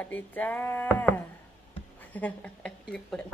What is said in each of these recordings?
วัสดีจ้าพี่เปิ้ล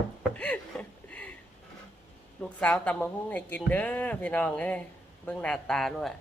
ลูกสาวตำมะฮุ่งให้กินเด้อพี่น้องเอ้ยเบิ่งหน้าตาด้วย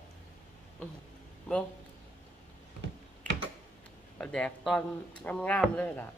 อื้อเบิ่งปลาแดกตอนงามๆเลยล่ะ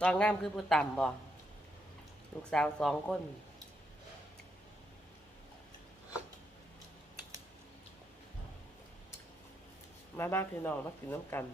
ตอนงามคือผู้ต่ำบ่ลูกสาวสองคน มาบ้านพี่น้องมากินน้ำกัน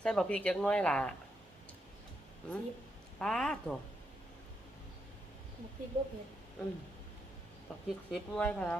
ใส่บะพริกจักหน้อยล่ะอืมซิปป้าตัวมักพริกบ่เผ็ดอืมบะพริกสิบหน้อยพอแล้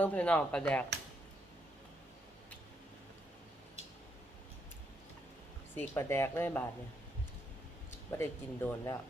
บิ่งพี่น้องปลาแดกสีกปลาแดกเลยบาทเนี่ยไม่ได้กินโดนแล้ว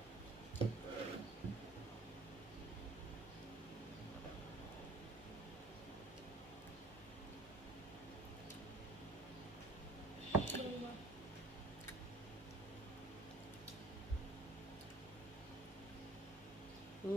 อื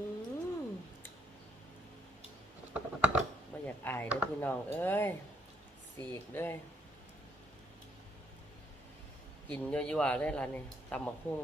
มไม่ อายเด้อพี่น้อง เอ้ยสีกเด้วยกินยั่วๆเลยล่ะนี่ตำบักหุ่ง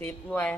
สิบหน่วย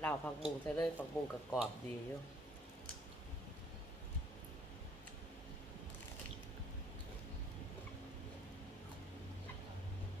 เหล่าผักบุ้งใส่เลยผักบุ้งกับกรอบดีอยู่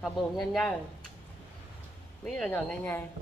ผักบุ้งย่างๆมีอะไรอย่างง่ายๆ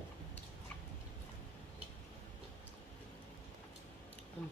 อืม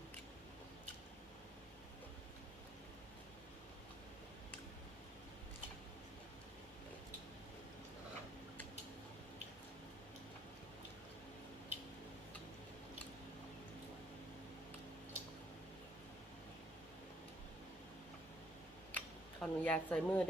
ขออนุญาตใส่มือ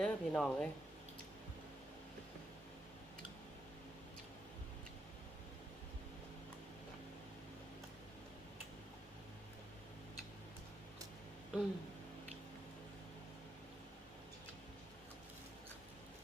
เด้อพี่น้องเอ้ยอืม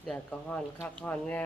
เดือดก็ห่อนคักห่อนเนี่ย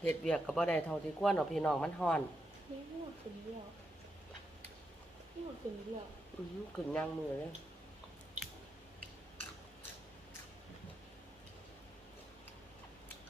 เห็ดเวียกก็บ่ได้เท่าที่ควรหรอกพี่น้องมันห่อนนี่หัวขึ้นแล้วนี่หัวขึ้นแล้วอือหือขึ้นย่างมือเลย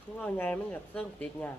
คือว่าไงมันอยากเสื่องติดยาก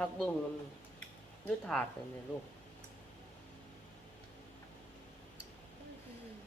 พักบุ้งมันอยุถาดเลยเนี่ยลูก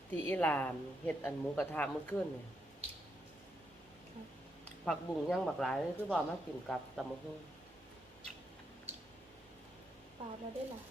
ที่อิหร่านเฮ็ดอันหมูกระทะเมื่อคืนเนี่ยผักบุ้งย่างบักหลายเลยคือบอกมากินกับตำมะฮุ่งปลามาได้ล่ะ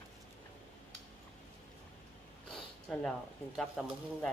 นั่นแหล้วกินกับตำมะฮุ่งได้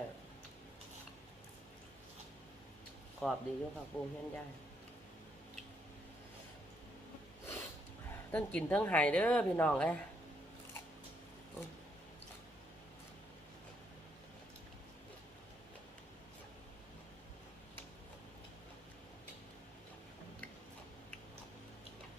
กรอบดีอยู่ผักบุ้งเฮ็ดได้ ต้งกินทั้งหายเด้อพี่น้องเอ้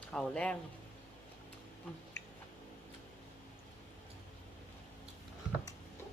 เขาวแรงอืม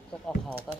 ก็เอาเขาก็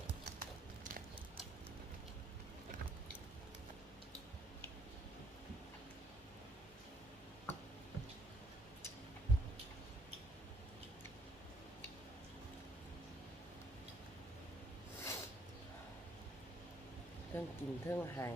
เทิงกินเครื่องไห้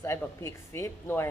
ใส่บักพริกซิบหน่วย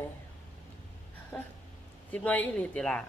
ซิบหน่วยอีหลีติล่ะ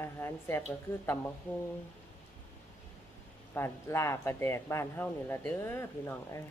อาหารแซ่บก็คือตำบักหุ่งปลาลาปลาแดกบ้านเฮ้านี่ละเด้อพี่น้องเอ้ย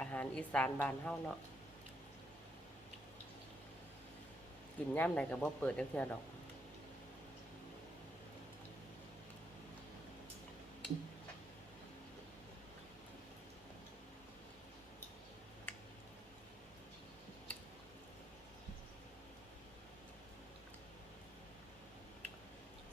อาหารอีสานบ้านเฮ้าเนาะกินย่ำไหนกับ่เปิดเด้อเทียดอก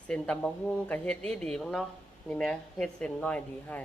เส้นตำบักหุ่งกับเฮ็ดดีดีๆบ้างเนาะนี่แม่เฮ็ดเส้นน้อยดีให้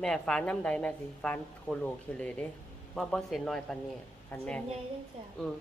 แม่ฟ้าน้ำใดแม่สิฟ้านโคโลเคเลเด้บ่บ่เส้นน้อยปานนี้คันเส้แม่นใหญ่จังจ้ะอืม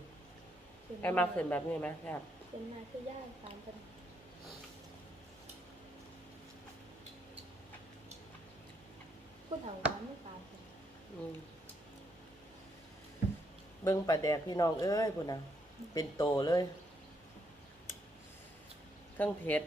ไอ้มาเส้นแบบนี้ไหมครับเส้นมาคือย่างตามกันพูดถึงความไม่ตามกันอืมเบิ่งปลาแดกพี่น้องเอ้ยพุ่นน่ะเป็นโตเลย เครื่องเผ็ด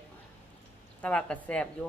แต่ว่าก็แซ่บอยู่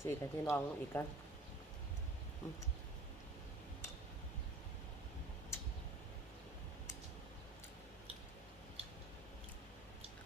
สีกับพี่น้องอีกกันอืม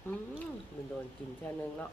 อืมมันโดนกินแค่นึงเนาะ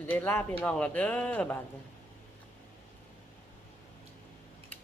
สิได้ลาพี่น้องแล้วเด้อบาดนี้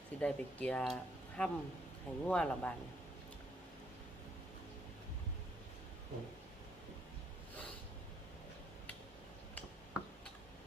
สิได้ไปเกียร์ห้ำให้งัวและบาดนี้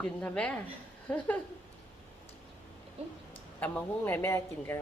กินทำแม่ตำมะฮุ่งในแม่กินกัน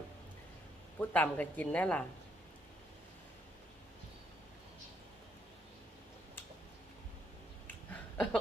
ผู้ตำก็กินแน่ล่ะ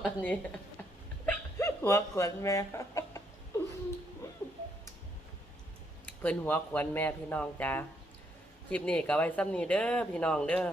อันนี้ หัวขวนแม่ เพิ่นหัวขวนแม่พี่น้องจ้าคลิปนี้ก็ไว้ซ้ำนี้เด้อพี่น้องเด้อ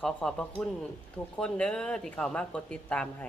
ขอขอบพระคุณทุกคนเด้อที่เข้ามากดติดตามให้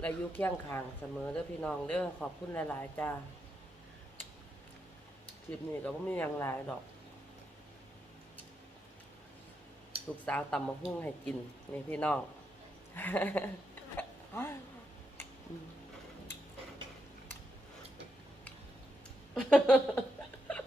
และอยู่เคียงข้างเสมอเด้อพี่น้องเด้อขอบคุณหลายๆจ้าคลิปนี้ก็บ่มีหยังหลายดอกลูกสาวตำมะฮุ่งให้กินนี่พี่น้อง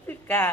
พี่กา